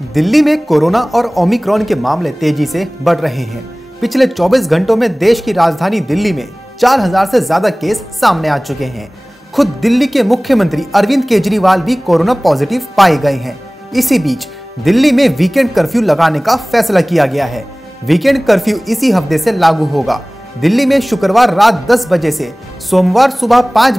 दिल्ली में कोरोना और ओमिक्रॉन के मामले तेज़ी से बढ़ रहे हैं। पिछले 24 घंटों में देश की राजधानी दिल्ली में 4000 से ज़्यादा केस सामने आ चुके हैं। खुद दिल्ली के मुख्यमंत्री अरविंद केजरीवाल भी कोरोना पॉजिटिव पाए गए हैं। इसी बीच दिल्ली में वीकेंड कर्फ्यू लगाने का फैसला किया गया है। वीकेंड कर्फ्यू इसी हफ़्ते से लागू होगा। दिल्ली में शुक्रवार रात 10 बजे से सोमवार सुबह 5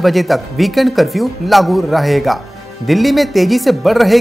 बजे तक वीकेंड कर्फ्यू लागू रहेगा। दिल्ली में तेज़ी से बढ़ रहे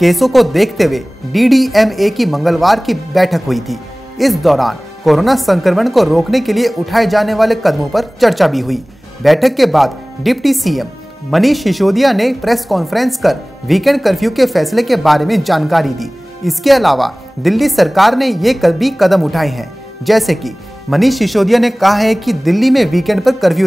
केसों को देखते हुए डीडीएमए की मंगलवार की बैठक हुई थी। इस दौरान कोरोना संक्रमण को रोकने के लिए उठाए जाने वाले कदमों पर चर्चा भी हुई। बैठक के बाद डिप्टी सीएम मनीष सिसोदिया ने प्रेस कॉन्फ्रेंस कर वीकेंड कर्फ्यू के फैसले के बारे में जानकारी दी। इसके अलावा दिल्ली सरकार ने ये भी कदम उठाए हैं। जैसे कि मनीष सिसोदिया ने कहा है कि दिल्ली में वीकेंड पर कर्फ्यू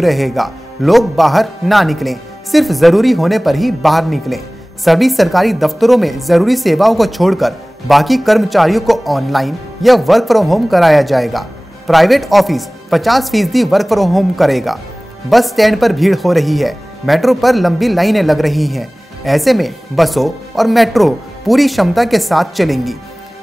रहेगा। लोग बाहर ना निकलें, सिर्फ़ ज़रूरी होने पर ही बाहर निकलें। सभी सरकारी दफ्तरों में ज़रूरी सेवाओं को छोड़कर बाकी कर्मचारियों को ऑनलाइन या वर्क फ्रॉम होम कराया जाएगा। प्राइवेट ऑफ़िस 50 फ़ीसदी वर्क फ्रॉम होम करेगा। बस स्टैंड पर भीड़ हो रही है। मेट्रो पर लंबी लाइनें लग रही हैं। ऐसे में बसों और मेट्रो पूरी क्षमता के साथ चलेंगी।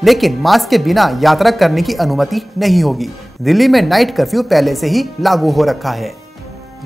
लेकिन मास्क के बिना यात्रा करने की अनुमति नहीं होगी। दिल्ली में नाइट कर्फ्यू पहले से ही लागू हो रखा है।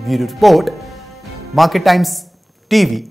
Bureau report, Market Times, TV.